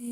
Ти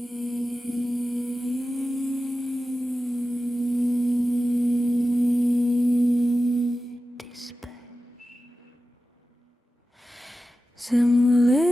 спиш земли.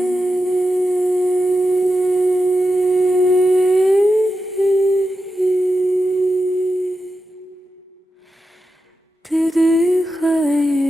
Ти дихаєш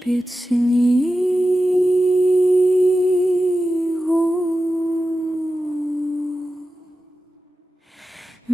під снігу.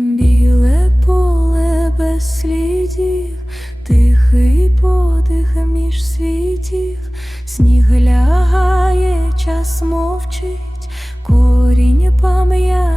Біле поле без слідів, тихий подих між світів, сніг лягає, час мовчить, корінь пам'ятає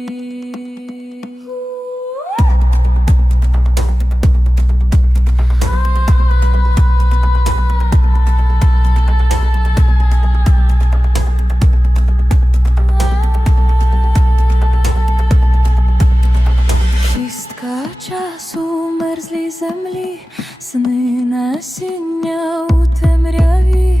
Чистка часу в мерзлій землі, сни насіння у темряві,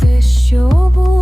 те, що було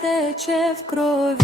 тече в крові.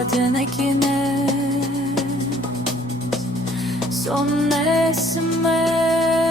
Один кінець, смерть,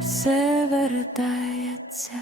все вертається,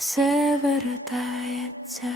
все вертається.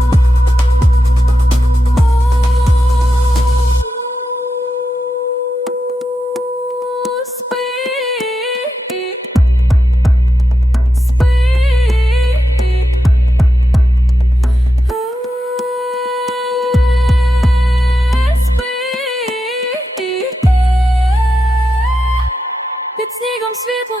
Світло,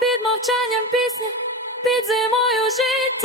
під мовчанням пісні, під зимою життя.